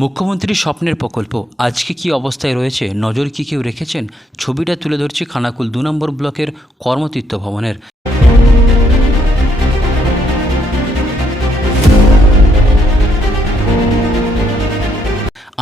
মুখ্যমন্ত্রীর স্বপ্নের প্রকল্প। আজকে কি অবস্থায় রয়েছে? নজর কি কেউ রেখেছেন? ছবিটা তুলে ধরছি খানাকুল দু নম্বর ব্লকের কর্মতীর্থ ভবনের।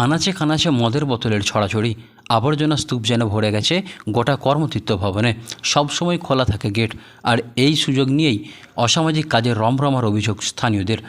আনাচে কানাচে মদের বোতলের ছড়াছড়ি। আবর্জনা স্তূপ যেন ভরে গেছে গোটা কর্মতীর্থ ভবনে। সবসময় খোলা থাকে গেট। আর এই সুযোগ নিয়েই অসামাজিক কাজের রমরমার অভিযোগ স্থানীয়দের।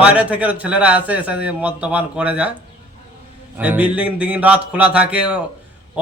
বাইরে থেকে ছেলেরা আসে এসে মদ্যপান করে যায়। এই বিল্ডিং দিন রাত খোলা থাকে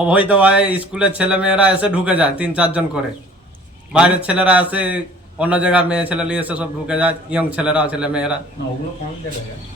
অবৈধভাবে স্কুলের ছেলে মেয়েরা এসে ঢুকে যায় তিন চারজন করে। বাইরের ছেলেরা আসে অন্য জায়গার মেয়ে ছেলে নিয়ে এসে সব ঢুকে যায় ইয়ং ছেলেরা ছেলে মেয়েরা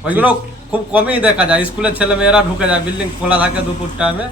ওইগুলো খুব কমই দেখা যায় স্কুলের ছেলে মেয়েরা ঢুকে যায় বিল্ডিং খোলা থাকে দুপুর টাইমে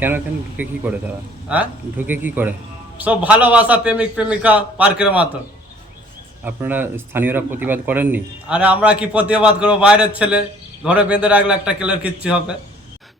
কেন কেন ঢুকে কি করে তারা? হ্যাঁ? ঢুকে কি করে? সব ভালোবাসা প্রেমিক প্রেমিকা পার্কের মতো। আপনারা স্থানীয়রা প্রতিবাদ করেননি? আরে আমরা কি প্রতিবাদ করব? বাইরের ছেলে ঘরে বেঁধে রাখলে একটা কেলের কিচ্ছি হবে।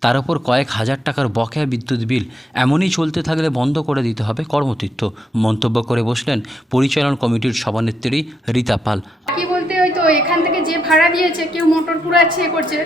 তার উপর কয়েক হাজার টাকার বকেয়া বিদ্যুৎ বিল এমনই চলতে থাকলে বন্ধ করে দিতে হবে কর্মতীর্থ। মন্তব্য করে বসলেন পরিচালন কমিটির সভানেত্রী রীতা পাল। কি বলতে ওই তো এখান থেকে যে ভাড়া দিয়েছে কেউ মোটর পুরাচ্ছে এ করছে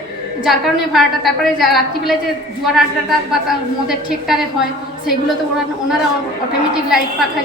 যার কারণে ভাড়াটা। তারপরে যা রাত্রিবেলায় যে জুয়ার আড্ডাটা বা তার মদের ঠেকটারে হয় সেগুলো তো ওরা ওনারা অটোমেটিক লাইট পাখা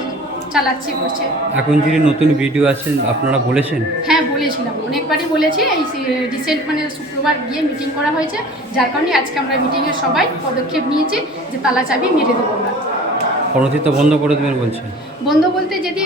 চালাচ্ছে করছে। এখন যিনি নতুন ভিডিও আছেন আপনারা বলেছেন? হ্যাঁ বলেছিলাম। অনেকবারই বলেছি এই রিসেন্ট মানে শুক্রবার গিয়ে মিটিং করা হয়েছে। যার কারণে আজকে আমরা মিটিংয়ে সবাই পদক্ষেপ নিয়েছি যে তালা চাবি মেরে দেবো আমরা। কর্মতীর্থ বন্ধ করে দেবেন বলছেন? বন্ধ বলতে যদি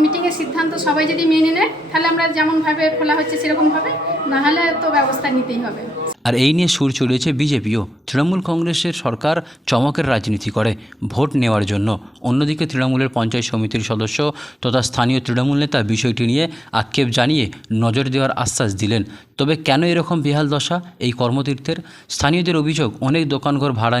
মিটিংয়ের সিদ্ধান্ত সবাই যদি মেনে নেয় তাহলে আমরা যেমনভাবে খোলা হচ্ছে সেরকমভাবে নাহলে তো ব্যবস্থা নিতেই হবে। আর এই নিয়ে সুর চলেছে বিজেপিও। তৃণমূল কংগ্রেসের সরকার চমকের রাজনীতি করে ভোট নেওয়ার জন্য। অন্যদিকে তৃণমূলের পঞ্চায়েত সমিতির সদস্য তথা স্থানীয় তৃণমূল নেতা বিষয়টি নিয়ে আক্ষেপ জানিয়ে নজর দেওয়ার আশ্বাস দিলেন। তবে কেন এরকম বেহাল দশা এই কর্মতীর্থের? স্থানীয়দের অভিযোগ, অনেক দোকানঘর ভাড়া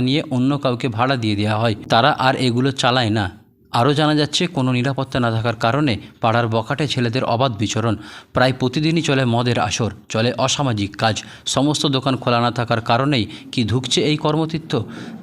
নিয়ে অন্য কাউকে ভাড়া দিয়ে দেওয়া হয়। তারা আর এগুলো চালায় না। আরও জানা যাচ্ছে, কোনো নিরাপত্তা না থাকার কারণে পাড়ার বকাটে ছেলেদের অবাধ বিচরণ। প্রায় প্রতিদিনই চলে মদের আসর, চলে অসামাজিক কাজ। সমস্ত দোকান খোলা না থাকার কারণেই কি ঢুকছে এই কর্মতীর্থ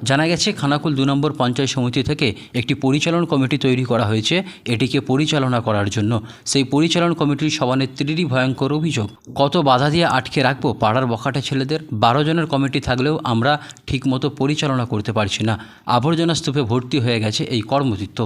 জানা গেছে, খানাকুল দু নম্বর পঞ্চায়েত সমিতি থেকে একটি পরিচালন কমিটি তৈরি করা হয়েছে। এটিকে পরিচালনা করার জন্য। সেই পরিচালন কমিটির সভানেত্রীরই ভয়ঙ্কর অভিযোগ। কত বাধা দিয়ে আটকে রাখব পাড়ার বকাটে ছেলেদের? বারো জনের কমিটি থাকলেও আমরা ঠিকমতো পরিচালনা করতে পারছি না। আবর্জনা স্তূপে ভর্তি হয়ে গেছে এই কর্মতীর্থ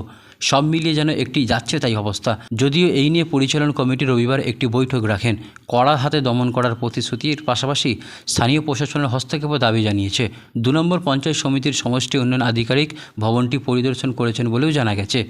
সব মিলিয়ে যেন একটি যাচ্ছে তাই অবস্থা। যদিও এই নিয়ে পরিচালন কমিটি রবিবার একটি বৈঠক রাখেন। কড়া হাতে দমন করার প্রতিশ্রুতির পাশাপাশি স্থানীয় প্রশাসনের হস্তক্ষেপও দাবি জানিয়েছে। দু নম্বর পঞ্চায়েত সমিতির সমষ্টি উন্নয়ন আধিকারিক ভবনটি পরিদর্শন করেছেন বলেও জানা গেছে।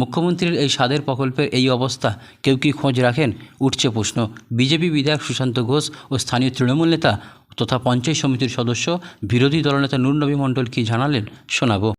মুখ্যমন্ত্রীর এই স্বাদের প্রকল্পের এই অবস্থা কেউ কি খোঁজ রাখেন? উঠছে প্রশ্ন। বিজেপি বিধায়ক সুশান্ত ঘোষ ও স্থানীয় তৃণমূল নেতা তথা পঞ্চায়েত সমিতির সদস্য বিরোধী দলনেতা নুরনবী মণ্ডল কী জানালেন শোনাবো।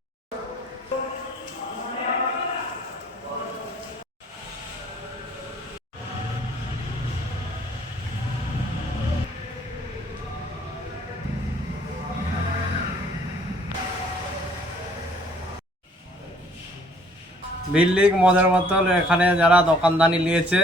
বিল্ডিং মদের বোতল এখানে যারা দোকানদানি নিয়েছে,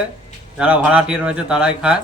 যারা ভাড়াটিয়ে রয়েছে তারাই খায়।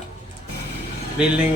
বিল্ডিং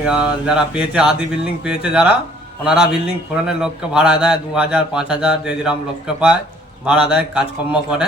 যারা পেয়েছে, আদি বিল্ডিং পেয়েছে যারা, ওনারা বিল্ডিং ফোরনের লোককে ভাড়া দেয় দু হাজার, পাঁচ হাজার, যে যেরাম লোককে পায়, ভাড়া দেয়, কাজকর্ম করে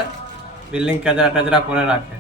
বিল্ডিং কেজরা টেজরা করে রাখে।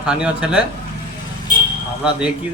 স্থানীয় ছেলে, আমরা দেখি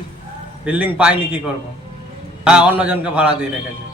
বিল্ডিং পাইনি কি করব? হ্যাঁ অন্যজনকে ভাড়া দিয়ে রেখেছে।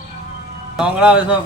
নোংরা ওইসব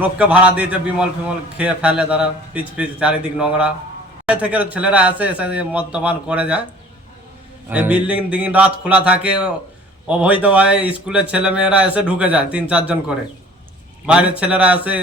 লোককে ভাড়া দিয়েছে বিমল ফিমল খেয়ে ফেলে তারা পিচ পিচ চারিদিক নোংরা। থেকে ছেলেরা আসে এসে মদ্যপান করে যায়। এই বিল্ডিং দিন রাত খোলা থাকে অবৈধভাবে স্কুলের ছেলে মেয়েরা এসে ঢুকে যায় তিন চারজন করে। বাইরের ছেলেরা আসে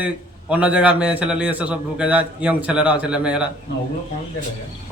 অন্য জায়গার মেয়ে ছেলে নিয়ে এসে সব ঢুকে যায় ইয়ং ছেলেরা ছেলে মেয়েরা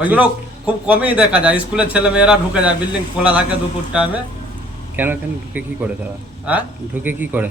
ওইগুলো খুব কমই দেখা যায় স্কুলের ছেলে মেয়েরা ঢুকে যায় বিল্ডিং খোলা থাকে দুপুর টাইমে কেন কেন ঢুকে কি করে তারা? হ্যাঁ? ঢুকে কি করে?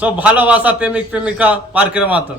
সব ভালোবাসা প্রেমিক প্রেমিকা পার্কের মতো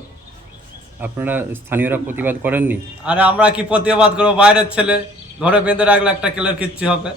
আপনারা স্থানীয়রা প্রতিবাদ করেননি? আরে আমরা কি প্রতিবাদ করব? বাইরের ছেলে ঘরে বেঁধে রাখলে একটা কেলের কিচ্ছু হবে।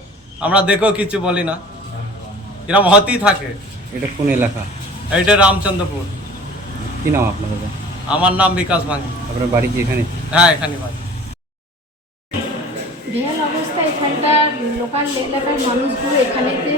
আমরা দেখেও কিছু বলি না। এরকম হতেই থাকে। এটা কোন এলাকা? এটা রামচন্দ্রপুর। কি নাম আপনাদের আমার নাম বিকাশ ভাঙি আপনার বাড়ি কি এখানে? হ্যাঁ এখানে ভাই বেহাল অবস্থা এখানকার লোকাল এলাকার মানুষগুলো এখানেতে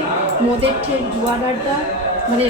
মদের ঠেক জুয়ার আড্ডা মানে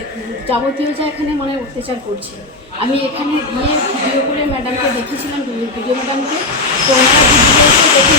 যাবতীয় যা এখানে মানে অত্যাচার করছে। আমি এখানে গিয়ে ভিডিও করে ম্যাডামকে দেখেছিলাম ভিডিও ম্যাডামকে। তো ওনারা ভিডিও দেখে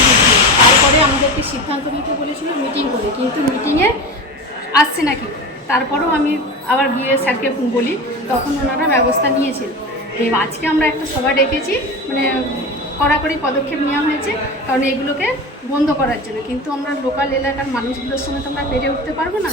তারপরে আমাদেরকে সিদ্ধান্ত নিতে বলেছিল মিটিং করে। কিন্তু মিটিংয়ে আসছে নাকি? তারপরেও আমি আবার বিয়ে স্যারকে বলি, তখন ওনারা ব্যবস্থা নিয়েছেন। আজকে আমরা একটা সভা ডেকেছি মানে কড়াকড়ি পদক্ষেপ নেওয়া হয়েছে, কারণ এগুলোকে বন্ধ করার জন্য। কিন্তু আমরা লোকাল এলাকার মানুষগুলোর সঙ্গে তো আমরা পেরে উঠতে পারব না।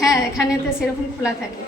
হ্যাঁ এখানে তো সেরকম খোলা থাকে।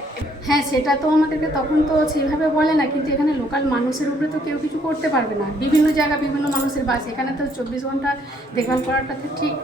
হ্যাঁ সেটা তো আমাদেরকে তখন তো সেইভাবে বলে না কিন্তু এখানে লোকাল মানুষের উপরে তো কেউ কিছু করতে পারবে না। বিভিন্ন জায়গা বিভিন্ন মানুষের বাস এখানে তো চব্বিশ ঘণ্টা দেখভাল করাটা তো ঠিক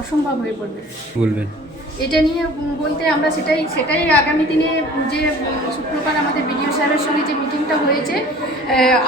অসম্ভব হয়ে পড়বে। বলবেন? এটা নিয়ে বলতে আমরা সেটাই সেটাই আগামী দিনে যে শুক্রবার আমাদের বিডিও সাহেবের সঙ্গে যে মিটিংটা হয়েছে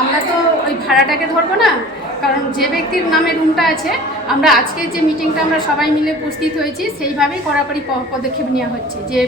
আমরা তো ওই ভাড়াটাকে ধরবো না কারণ যে ব্যক্তির নামে রুমটা আছে আমরা আজকে যে মিটিংটা আমরা সবাই মিলে উপস্থিত হয়েছি সেইভাবেই কড়াকড়ি পদক্ষেপ নেওয়া হচ্ছে। যে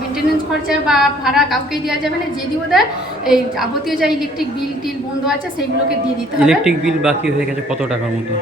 মেনটেন্যান্স খরচা বা ভাড়া কাউকে দেওয়া যাবে না যদিও দেয় এই যাবতীয় যা ইলেকট্রিক বিল টিল বন্ধ আছে সেইগুলোকে দিয়ে দিতে হবে। ইলেকট্রিক বিল বাকি হয়ে গেছে কত টাকার মতো?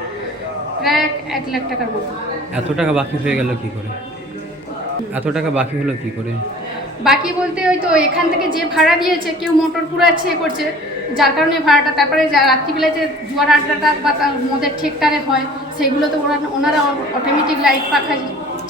প্রায় এক- লাখ টাকার মতো। এত টাকা বাকি হয়ে গেল কি করে? এত টাকা বাকি হলো কি করে? বাকি বলতে ওই তো এখান থেকে যে ভাড়া দিয়েছে কেউ মোটর পুরাচ্ছে করছে। যার কারণে ভাড়াটা তারপরে যা রাত্রিবেলা যে জুয়ার আড্ডাটা বা তার মদের ঠেকটারে হয় সেগুলো তো ওরা ওনারা অটোমেটিক লাইট পাখা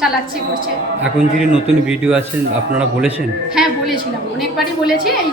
চালাচ্ছে করছে। এখন যিনি নতুন ভিডিও আছেন আপনারা বলেছেন? হ্যাঁ বলেছিলাম। অনেকবারই বলেছি এই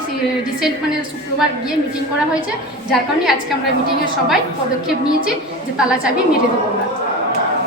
রিসেন্ট মানে শুক্রবার গিয়ে মিটিং করা হয়েছে। যার কারণে আজকে আমরা মিটিংয়ে সবাই পদক্ষেপ নিয়েছি যে তালা চাবি মেরে দেবো আমরা।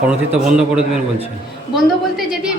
পরবর্তীতে বন্ধ করে দেবেন বলছেন। বন্ধ বলতে যদি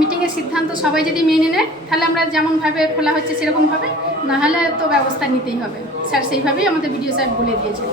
মিটিংয়ের সিদ্ধান্ত সবাই যদি মেনে নেয় তাহলে আমরা যেমনভাবে খোলা হচ্ছে সেরকমভাবে না হলে তো ব্যবস্থা নিতেই হবে। স্যার সেইভাবেই আমাদের বিডিও সাহেব বলে দিয়েছেন।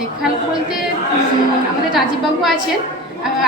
দেখভাল বলতে আমাদের রাজীববাবু আছেন।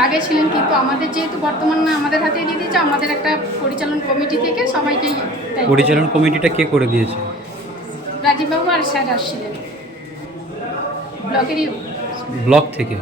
আগে ছিলেন কিন্তু আমাদের যেহেতু বর্তমান আমাদের হাতে দিয়ে দিয়েছে আমাদের একটা পরিচালন কমিটি থেকে সবাইকেই পরিচালন কমিটিটা কে করে দিয়েছে? রাজীববাবু আর স্যার আসছিলেন। ব্লকেরই ব্লক থেকে?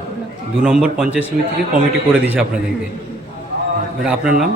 দু নম্বর পঞ্চায়েত সমিতি থেকে কমিটি করে দিয়েছে আপনাদেরকে। আপনার নাম?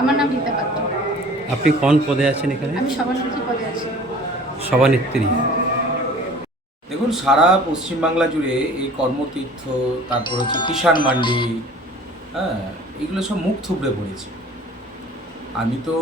আমার নাম রীতা পাত্র। আপনি কোন পদে আছেন এখানে? আমি সভানেত্রী পদে আছি। সভানেত্রী। দেখুন সারা পশ্চিমবাংলা জুড়ে এই কর্মতীর্থ তারপর হচ্ছে কিষাণ মান্ডি হ্যাঁ এগুলো সব মুখ থুবড়ে পড়েছে। আমি তো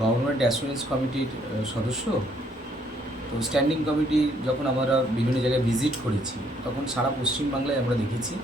গভর্নমেন্ট অ্যাসুরেন্স কমিটির সদস্য। তো স্ট্যান্ডিং কমিটি যখন আমরা বিভিন্ন জায়গায় ভিজিট করেছি তখন সারা পশ্চিমবাংলায় আমরা দেখেছি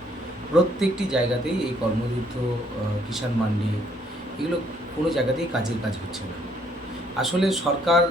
প্রত্যেকটি জায়গাতেই এই কর্মতীর্থ আহ, কিষাণ মান্ডি এগুলো কোনো জায়গাতেই কাজের কাজ হচ্ছে না। আসলে সরকার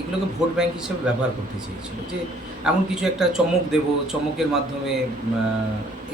এগুলোকে ভোট ব্যাংক হিসেবে ব্যবহার করতে চেয়েছিল যে, এমন কিছু একটা চমক দেব, চমকের মাধ্যমে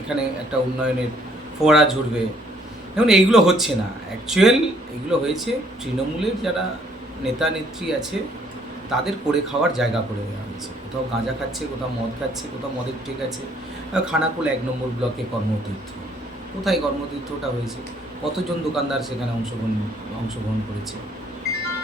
এখানে একটা উন্নয়নের ফোয়ারা ঝরবে। দেখুন, এইগুলো হচ্ছে না। অ্যাকচুয়াল এগুলো হয়েছে, তৃণমূলের যারা নেতা, নেত্রী আছে, তাদের করে খাওয়ার জায়গা করে দেওয়া হয়েছে। কোথাও গাঁজা খাচ্ছে, কোথাও মদ খাচ্ছে, কোথাও মদের ঠিক আছে। খানাকুল এক নম্বর ব্লকে কর্মতীর্থ। কোথায় কর্মতীর্থটা হয়েছে? কতজন দোকানদার সেখানে অংশগ্রহণ অংশগ্রহণ করেছে?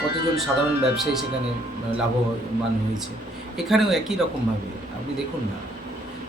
কতজন সাধারণ ব্যবসায়ী সেখানে লাভবান হয়েছে? এখানেও একই রকমভাবে, আপনি দেখুন না।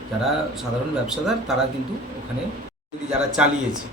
যারা সাধারণ ব্যবসাদার, তারা কিন্তু ওখানে যারা চালিয়েছে,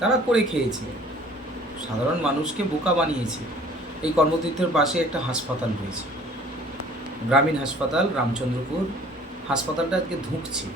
তারা করে খেয়েছে। সাধারণ মানুষকে বোকা বানিয়েছে। এই কর্মতীর্থের পাশে একটা হাসপাতাল রয়েছে। গ্রামীণ হাসপাতাল, রামচন্দ্রপুর। হাসপাতালটা আজকে ধুঁকছে।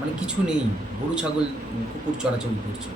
মানে কিছু নেই। গরু, ছাগল, কুকুর চড়াচড়ি করছে।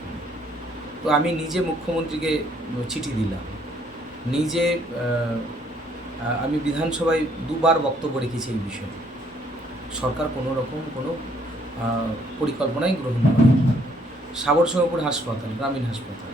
তো আমি নিজে মুখ্যমন্ত্রীকে চিঠি দিলাম। নিজে আমি বিধানসভায় দুবার বক্তব্য রেখেছি এই বিষয়ে। সরকার কোনো রকম কোনো পরিকল্পনাই গ্রহণ করে সাগর সিংহপুর হাসপাতাল, গ্রামীণ হাসপাতাল।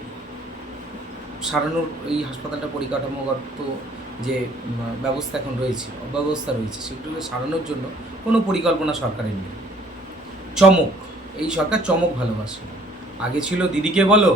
সারানোর এই হাসপাতালটা পরিকাঠামোগত যে ব্যবস্থা এখন রয়েছে, অব্যবস্থা রয়েছে সেগুলোকে সারানোর জন্য কোনো পরিকল্পনা সরকারের নেই। চমক, এই সরকার চমক ভালোবাসে। আগে ছিল দিদিকে বলো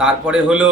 তারপরে হলো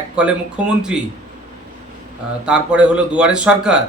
এক কলে মুখ্যমন্ত্রী তারপরে হলো দুয়ারের সরকার।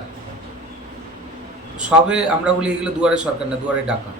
সবে আমরা বলি এগুলো দুয়ারে সরকার না, দুয়ারে ডাকাত।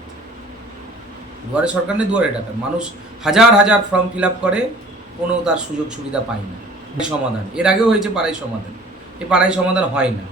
দুয়ারে সরকার নেই দুয়ারে ডাকাত। মানুষ হাজার হাজার ফর্ম ফিল আপ করে, কোনো তার সুযোগ সুবিধা পায় না। সমাধান। এর আগেও হয়েছে পাড়াই সমাধান। এ পাড়াই সমাধান হয় না।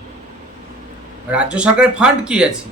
রাজ্য সরকারের ফান্ড কি আছে?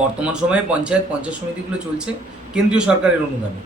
বর্তমান সময়ে পঞ্চায়েত পঞ্চায়েত সমিতিগুলো চলছে, কেন্দ্রীয় সরকারের অনুদানে।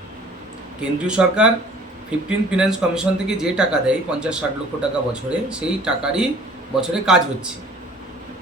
কেন্দ্রীয় সরকার ফিফটিন ফিনান্স কমিশন থেকে যে টাকা দেয়, পঞ্চাশ, ষাট লক্ষ টাকা বছরে, সেই টাকারই বছরে কাজ হচ্ছে।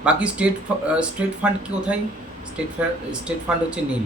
বাকি স্টেট স্টেট ফান্ড কোথায়? স্টেট স্টেট ফান্ড হচ্ছে নীল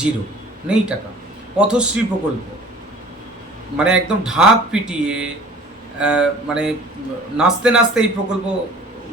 জিরো নেই টাকা। পথশ্রী প্রকল্প মানে একদম ঢাক পিটিয়ে মানে নাচতে নাচতে এই প্রকল্প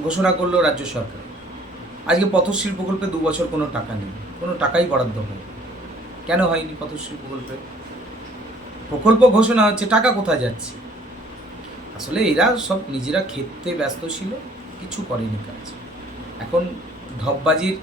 ঘোষণা করল রাজ্য সরকার। আজকে পথশ্রী প্রকল্পে দু বছর কোনো টাকা নেই, কোনো টাকাই বরাদ্দ হয় কেন হয়নি পথশ্রী প্রকল্পে? প্রকল্প ঘোষণা হচ্ছে, টাকা কোথায় যাচ্ছে? আসলে এরা সব নিজেরা খেতে ব্যস্ত ছিল, কিছু করেনি কাজ। এখন ঢপবাজির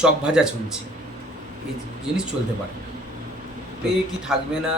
চপ ভাজা চলছে, এই জিনিস চলতে পারে না। পেয়ে কি থাকবে না,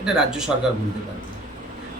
এটা রাজ্য সরকার বলতে পারবে।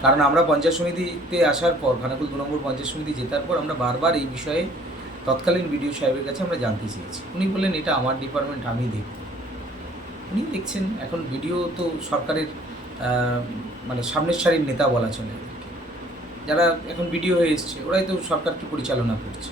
কারণ আমরা পঞ্চায়েত সমিতিতে আসার পর, খানাকুল দু নম্বর পঞ্চায়েত সমিতি জেতার পর আমরা বারবার এই বিষয়ে তৎকালীন বিডিও সাহেবের কাছে আমরা জানতে চেয়েছি। উনি বললেন, এটা আমার ডিপার্টমেন্ট, আমি দেখব। উনি দেখছেন, এখন বিডিও তো সরকারের মানে সামনের সারির নেতা বলা চলে। যারা এখন বিডিও হয়ে এসছে, ওরাই তো সরকারকে পরিচালনা করছে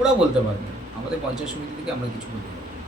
ওরা বলতে পারবে আমাদের পঞ্চায়েত সমিতি থেকে আমরা কিছু বলতে পারব না।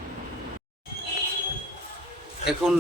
দেখুন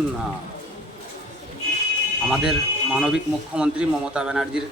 আমাদের মানবিক মুখ্যমন্ত্রী মমতা ব্যানার্জির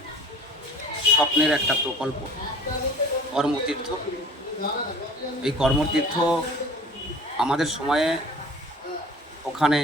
স্বপ্নের একটা প্রকল্প, কর্মতীর্থ এই কর্মতীর্থ আমাদের সময়ে ওখানে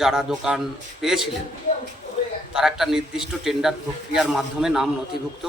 যারা দোকান পেয়েছিলেন, তারা একটা নির্দিষ্ট টেন্ডার প্রক্রিয়ার মাধ্যমে নাম নথিভুক্ত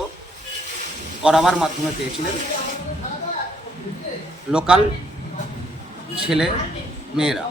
করাবার মাধ্যমে পেয়েছিলেন। লোকাল ছেলে মেয়েরা।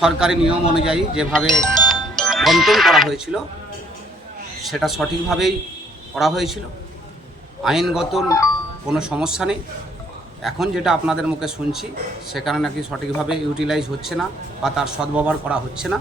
সরকারি নিয়ম অনুযায়ী যেভাবে বন্টন করা হয়েছিল, সেটা সঠিকভাবেই করা হয়েছিল। আইনগত কোনো সমস্যা নেই। এখন যেটা আপনাদের মুখে শুনছি সেখানে নাকি সঠিকভাবে ইউটিলাইজ হচ্ছে না বা তার সদ্ব্যবহার করা হচ্ছে না।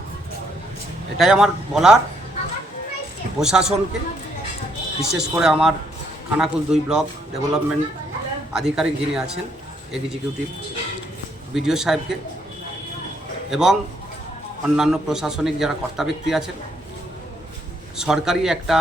এটাই আমার বলার। প্রশাসনকে, বিশেষ করে আমার খানাকুল দুই ব্লক ডেভেলপমেন্ট আধিকারিক যিনি আছেন, এক্সিকিউটিভ বিডিও সাহেবকে এবং অন্যান্য প্রশাসনিক যারা কর্তা ব্যক্তি আছেন, সরকারি একটা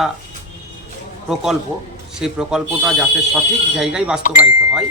প্রকল্প, সেই প্রকল্পটা যাতে সঠিক জায়গায় বাস্তবায়িত হয়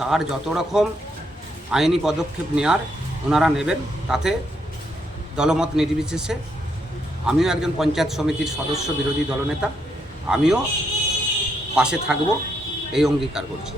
তার যত রকম আইনি পদক্ষেপ নেওয়ার ওনারা নেবেন তাতে দলমত নির্বিশেষে আমিও একজন পঞ্চায়েত সমিতির সদস্য বিরোধী দলনেতা আমিও পাশে থাকব এই অঙ্গীকার করছি।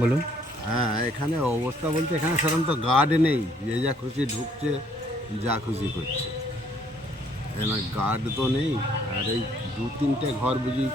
বলুন। হ্যাঁ এখানে অবস্থা বলতে এখানে সাধারণত গার্ড নেই যে যা খুশি ঢুকছে যা খুশি করছে। এখানে গার্ড তো নেই আর এই দু তিনটে ঘর বুঝি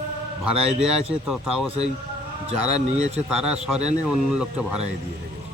ভাড়ায় দেওয়া আছে তো তাও সেই যারা নিয়েছে তারা সরেনে অন্য লোককে ভাড়ায় দিয়ে রেখেছে।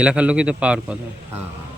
এলাকার লোকই তো পাওয়ার কথা। হ্যাঁ হ্যাঁ।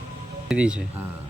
দিয়েছে। হ্যাঁ।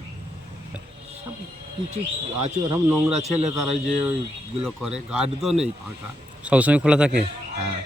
সব কিছু আছে ওরকম নোংরা ছেলে তারা যে ওইগুলো করে গার্ড তো নেই ফাঁকা। সবসময় খোলা থাকে? হ্যাঁ।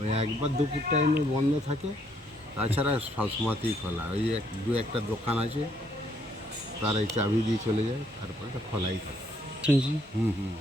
ওই একবার দুপুর টাইমে বন্ধ থাকে তাছাড়া সবসময়তেই খোলা। ওই এক দু একটা দোকান আছে তারা এই চাবি দিয়ে চলে যায় তারপরে তো খোলাই থাকে। শুনছি। হুম হুম।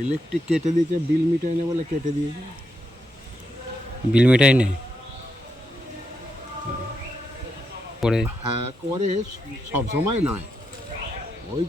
ইলেকট্রিক কেটে দিয়েছে বিল মিটায় না বলে কেটে দিয়েছে। বিল মেটাই নেই পরে হ্যাঁ করে সব সময় নয়। ওই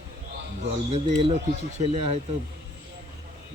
জল বেঁধে এলো কিছু ছেলে হয়তো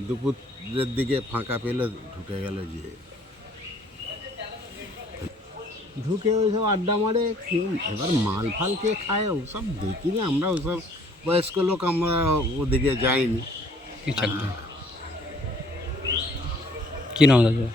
দুপুরের দিকে ফাঁকা পেল ঢুকে গেল যে ঢুকে ওই সব আড্ডা মারে এবার মাল ফাল কে খায় ওসব দেখিনি আমরা ওসব বয়স্ক লোক আমরা ওদিকে যাইনি। কি চাকরি? নাম দাদা?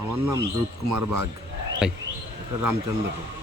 আমার নাম দুধ কুমার বাঘ রামচন্দ্রপুর।